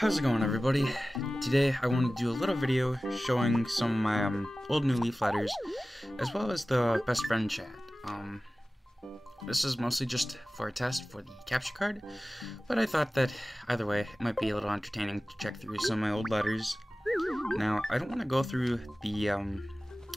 How's it going everybody? Today I want to do a little video showing some of my um, old New Leaf letters as well as the best friend chat. Um, this is mostly just for a test for the capture card, but I thought that either way it might be a little entertaining to check through some of my old letters. Now I don't want to go through the um,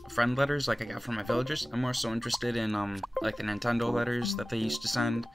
friend letters like I got from my villagers. I'm more so interested in um, like the Nintendo letters that they used to send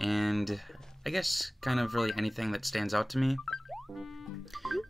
and I guess kind of really anything that stands out to me.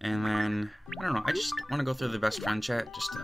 And then, I don't know, I just want to go through the best friend chat just to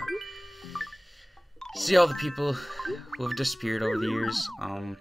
see all the people who have disappeared over the years. Um,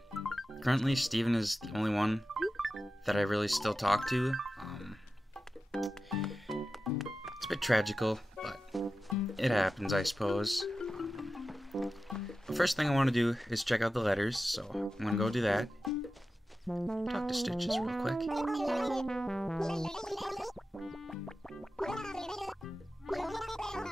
currently, Steven is the only one that I really still talk to. Um, it's a bit tragical, but it happens, I suppose. Um, the first thing I want to do is check out the letters, so I'm going to go do that. Talk to Stitches real quick.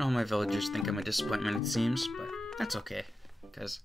And all my villagers think I'm a disappointment, it seems, but that's okay, because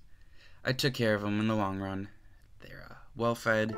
I took care of them in the long run. They're uh, well fed,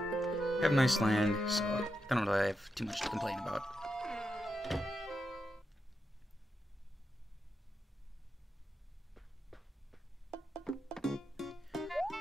have nice land, so I don't really have too much to complain about.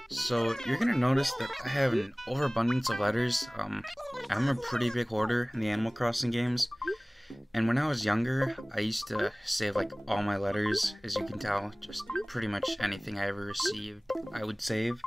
So you're gonna notice that I have an overabundance of letters. Um, I'm a pretty big hoarder in the Animal Crossing games. And when I was younger, I used to save like all my letters, as you can tell, just pretty much anything I ever received, I would save.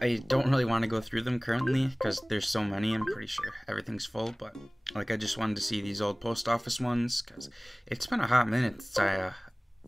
I don't really want to go through them currently, because there's so many, I'm pretty sure everything's full, but like I just wanted to see these old post office ones, because it's been a hot minute since I uh,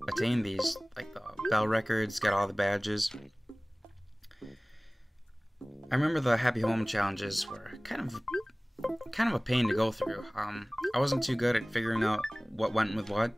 attained these, like the Bell records, got all the badges. I remember the Happy Home challenges were kind of kind of a pain to go through. Um, I wasn't too good at figuring out what went with what,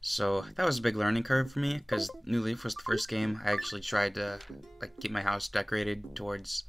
so that was a big learning curve for me. Because New Leaf was the first game I actually tried to like get my house decorated towards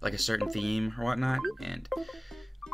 like a certain theme or whatnot, and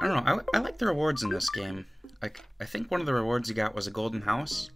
I don't know. I, I like the rewards in this game. Like I think one of the rewards you got was a golden house.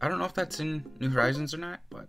I don't know if that's in New Horizons or not, but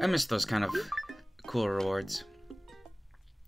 I miss those kind of cool rewards.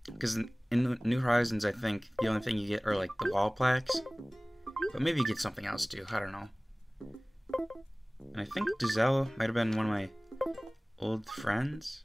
Because in, New Horizons, I think the only thing you get are like the wall plaques. But maybe you get something else too. I don't know. And I think Dizelle might have been one of my old friends.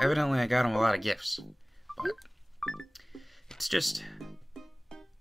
Evidently, I got him a lot of gifts. But it's just.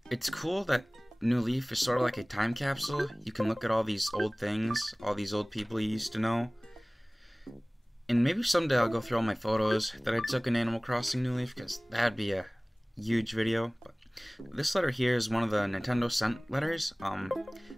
It's cool that New Leaf is sort of like a time capsule. You can look at all these old things, all these old people you used to know, and maybe someday I'll go through all my photos that I took in Animal Crossing New Leaf, because that'd be a huge video. But this letter here is one of the Nintendo sent letters. Um,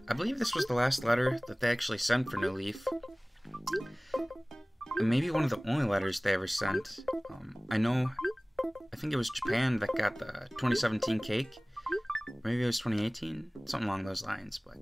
I believe this was the last letter that they actually sent for New Leaf. Maybe one of the only letters they ever sent. Um, I know, I think it was Japan that got the 2017 cake. Maybe it was 2018, something along those lines, but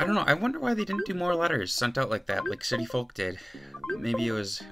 I don't know. I wonder why they didn't do more letters sent out like that, like City Folk did. Maybe it was...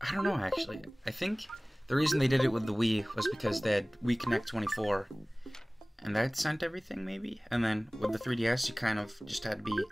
I don't know, actually. I think the reason they did it with the Wii was because they had Wii Connect 24. And that sent everything, maybe? And then with the 3DS, you kind of just had to be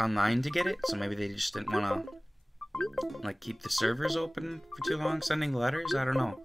online to get it. So maybe they just didn't want to, like, keep the servers open for too long sending letters? I don't know.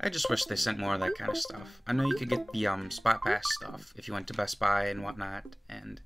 I just wish they sent more of that kind of stuff. I know you could get the um, Spot Pass stuff if you went to Best Buy and whatnot, and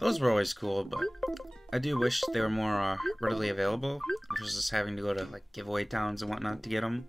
those were always cool, but I do wish they were more uh, readily available versus having to go to like giveaway towns and whatnot to get them.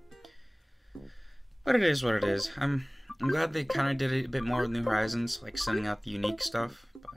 But it is what it is. I'm I'm glad they kind of did it a bit more with New Horizons, like sending out the unique stuff, but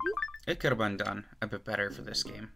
it could have been done a bit better for this game.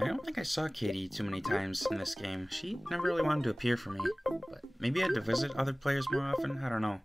I don't think I saw Katie too many times in this game. She never really wanted to appear for me, but maybe I had to visit other players more often? I don't know.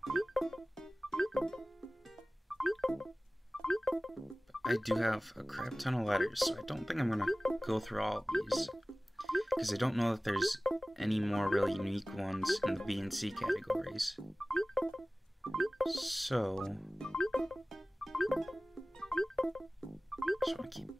I do have a crap ton of letters, so I don't think I'm going to go through all of these. Because I don't know if there's any more really unique ones in the B and C categories. So... To keep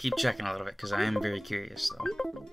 keep checking a little bit because I am very curious though.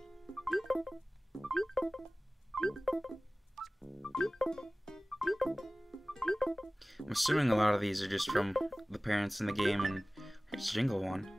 I'm assuming a lot of these are just from the parents in the game and Here's Jingle one.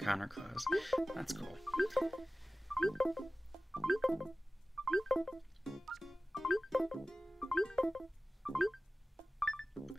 Counter clause. That's cool.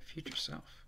Future self.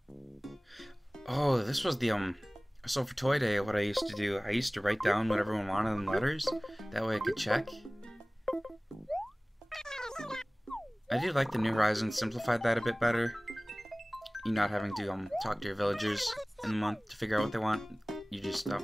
Oh, this was the, um, so for Toy Day, what I used to do, I used to write down what everyone wanted in letters. That way I could check. I do like the New Horizons simplified that a bit better. You not having to um talk to your villagers in the month to figure out what they want. You just um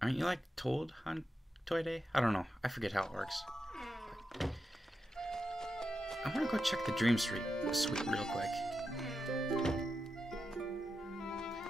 aren't you like told on Toy Day? I don't know. I forget how it works. I want to go check the Dream Street suite real quick.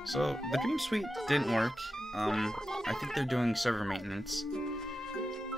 So the Dream Suite didn't work. Um, I think they're doing server maintenance.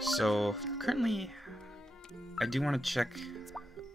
So currently, I do want to check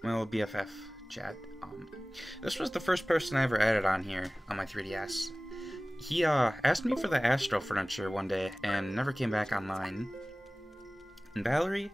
my little BFF chat. Um, this was the first person I ever added on here on my 3DS. He uh, asked me for the Astro furniture one day and never came back online. And Valerie,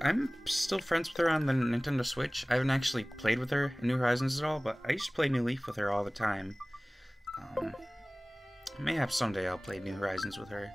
I'm still friends with her on the Nintendo Switch. I haven't actually played with her in New Horizons at all, but I used to play New Leaf with her all the time. Mayhaps someday I'll play New Horizons with her.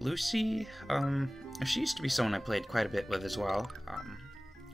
Lucy, um, she used to be someone I played quite a bit with as well, um,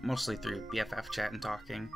mostly through BFF chat and talking.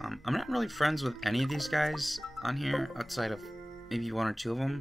Um, I'm not really friends with any of these guys on here, outside of maybe one or two of them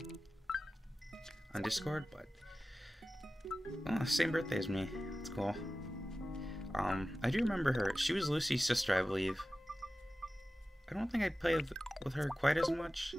on Discord, but oh, same birthday as me. That's cool. Um, I do remember her. She was Lucy's sister, I believe. I don't think I played with her quite as much,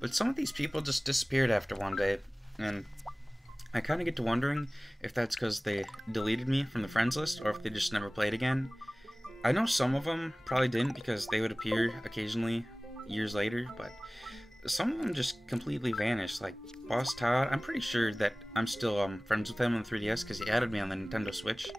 but some of these people just disappeared after one day, and I kind of get to wondering if that's because they deleted me from the friends list or if they just never played again. I know some of them probably didn't because they would appear occasionally years later, but some of them just completely vanished. Like Boss Todd, I'm pretty sure that I'm still um, friends with him on 3DS because he added me on the Nintendo Switch.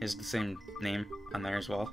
Is the same name on there as well.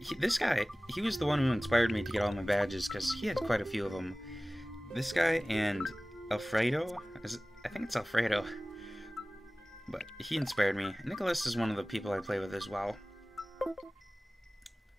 He, this guy, he was the one who inspired me to get all my badges because he had quite a few of them. This guy and Alfredo, is I think it's Alfredo. But he inspired me. Nicholas is one of the people I play with as well.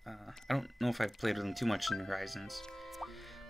Uh, I don't know if I've played with him too much in Horizons.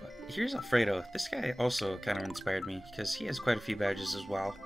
But here's Alfredo. This guy also kind of inspired me because he has quite a few badges as well.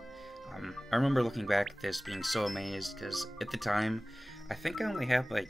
Um, I remember looking back at this being so amazed because at the time, I think I only had like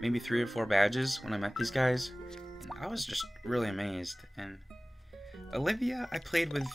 maybe three or four badges when I met these guys. And I was just really amazed. And Olivia, I played with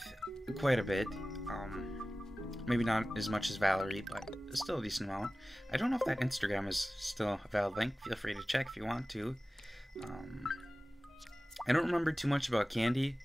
quite a bit. Um, maybe not as much as Valerie, but still a decent amount. I don't know if that Instagram is still a valid link. Feel free to check if you want to. Um, I don't remember too much about Candy.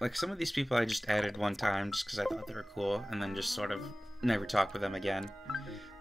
Like, some of these people I just added one time just because I thought they were cool, and then just sort of never talked with them again.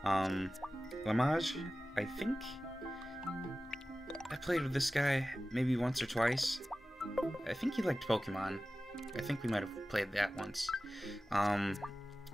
Um, Lamage, I think I played with this guy maybe once or twice. I think he liked Pokemon. I think we might have played that once. Um,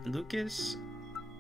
Lucas,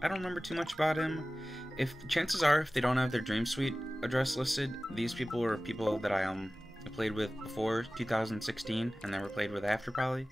I don't remember too much about him. If chances are, if they don't have their Dream Suite address listed, these people were people that I um played with before 2016 and then never played with after probably.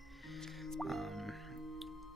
Um,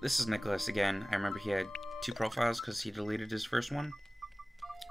this is Nicholas again. I remember he had two profiles because he deleted his first one,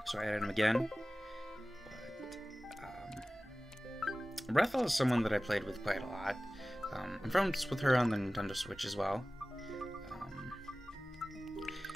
so I added him again. Um, is someone that I played with quite a lot. Um, I'm friends with her on the Nintendo Switch as well. Um,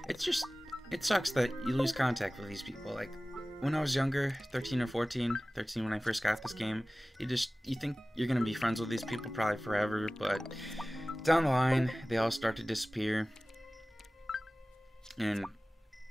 it's just, it sucks that you lose contact with these people. Like, when I was younger, 13 or 14, 13 when I first got this game, you just, you think you're going to be friends with these people probably forever, but down the line, they all start to disappear. And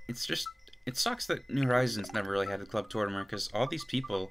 it's just, it sucks that New Horizons never really had a Club Tortimer, because all these people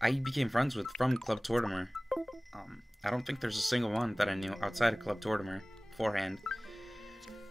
I became friends with from Club Tortimer. Um, I don't think there's a single one that I knew outside of Club Tortimer beforehand.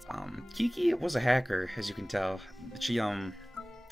Um, Kiki was a hacker, as you can tell. She, um,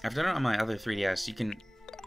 I've done it on my other 3DS. You can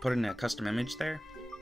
put in a custom image there.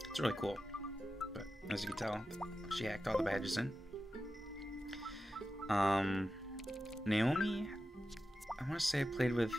It's really cool. But, as you can tell, she hacked all the badges in. Um, Naomi, I want to say I played with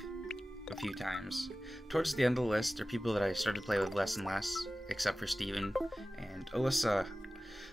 a few times. Towards the end of the list are people that I started to play with less and less, except for Steven and Alyssa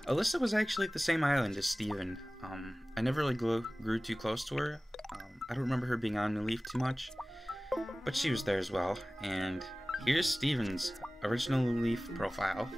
Alyssa was actually at the same island as Steven. Um, I never really grew, grew too close to her. Um, I don't remember her being on New Leaf too much, but she was there as well. And here's Steven's original New Leaf profile.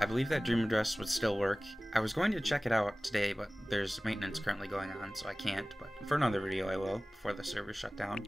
I believe that Dream Address would still work. I was going to check it out today, but there's maintenance currently going on, so I can't. But for another video, I will, before the server shut down.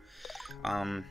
Um,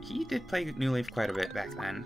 he did play New Leaf quite a bit back then.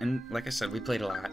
And like I said, we played a lot.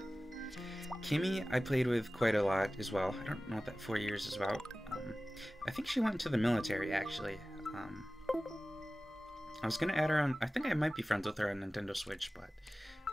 Kimmy, I played with quite a lot as well. I don't know what that four years is about. Um, I think she went into the military, actually. Um, I was gonna add her on. I think I might be friends with her on Nintendo Switch, but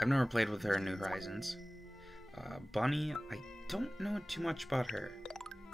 I've never played with her in New Horizons. Uh, Bunny, I don't know too much about her.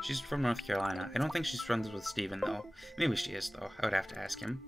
She's from North Carolina. I don't think she's friends with Steven, though. Maybe she is, though. I would have to ask him.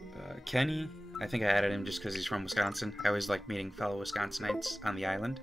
Uh, Kenny, I think I added him just because he's from Wisconsin. I always like meeting fellow Wisconsinites on the island.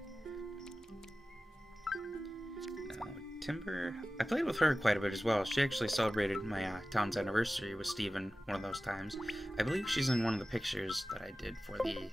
I played with her quite a bit as well. She actually celebrated my uh, town's anniversary with Steven one of those times. I believe she's in one of the pictures that I did for the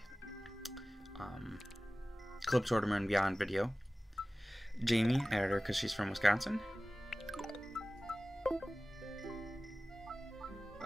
um, Club Tortimer and Beyond video. Jamie, added her because she's from Wisconsin.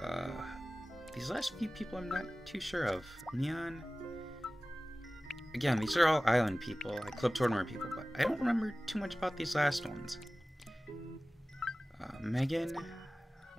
Uh, these last few people I'm not too sure of. Neon. Again, these are all island people, like Club Tortimer people, but I don't remember too much about these last ones. Megan.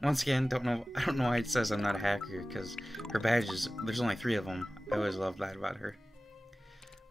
Once again, don't know. I don't know why it says I'm not a hacker because her badges. There's only three of them. I always loved that about her.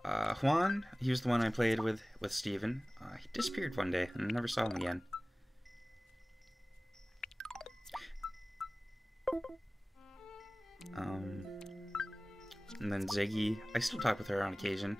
Uh, Juan, he was the one I played with with Steven. Uh, he disappeared one day and I never saw him again. Um, and then Ziggy, I still talk with her on occasion.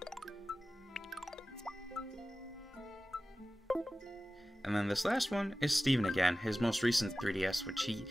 And then this last one is Steven again, his most recent 3DS, which he,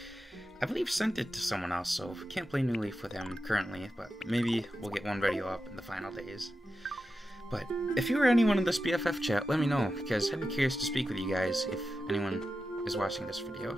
I believe, sent it to someone else, so can't play New Leaf with him currently, but maybe we'll get one video up in the final days. But if you are anyone in this BFF chat, let me know, because I'd be curious to speak with you guys if anyone is watching this video.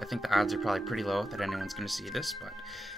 I think the odds are probably pretty low that anyone's going to see this, but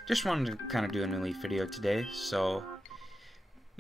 just wanted to kind of do a New Leaf video today, so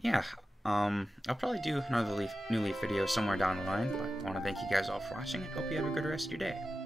yeah, um, I'll probably do another Leaf, New Leaf video somewhere down the line, but I want to thank you guys all for watching and hope you have a good rest of your day.